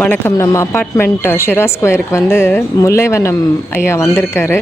வணக்கம். நம்ம அப்பார்ட்மெண்ட் ஷிரா ஸ்கொயருக்கு வந்து முல்லைவனம் ஐயா வந்திருக்காரு.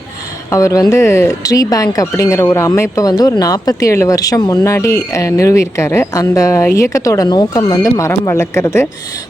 அவர் வந்து ட்ரீ பேங்க் அப்படிங்கிற ஒரு அமைப்பை வந்து ஒரு நாற்பத்தி ஏழு வருஷம் முன்னாடி நிறுவியிருக்காரு. அந்த இயக்கத்தோட நோக்கம் வந்து மரம் வளர்க்குறது.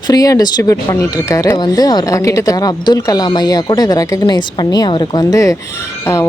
ஃப்ரீயாக டிஸ்ட்ரிபியூட் பண்ணிட்டு இருக்காரு வந்து அவர் கிட்டத்தட்ட அப்துல் கலாம் ஐயா கூட இதை ரெக்கக்னைஸ் பண்ணி அவருக்கு வந்து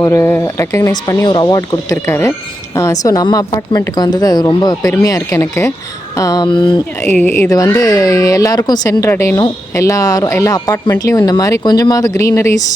ஒரு ரெக்கக்னைஸ் பண்ணி ஒரு அவார்ட் கொடுத்துருக்காரு. ஸோ நம்ம அப்பார்ட்மெண்ட்டுக்கு வந்தது அது ரொம்ப பெருமையாக இருக்குது எனக்கு. இது வந்து எல்லாருக்கும் சென்றடையணும். எல்லாரும் எல்லா அப்பார்ட்மெண்ட்லேயும் இந்த மாதிரி கொஞ்சமாவது க்ரீனரிஸ்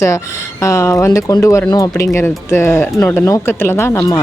வந்து கொண்டு வரணும் அப்படிங்கிறதுனோட நோக்கத்தில் தான் நம்ம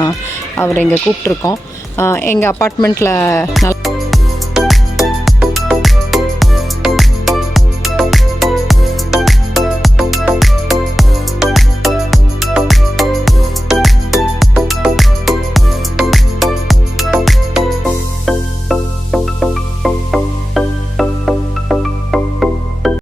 அவரை இங்கே கூப்பிட்ருக்கோம் எங்கள் அப்பார்ட்மெண்ட்டில் நல்ல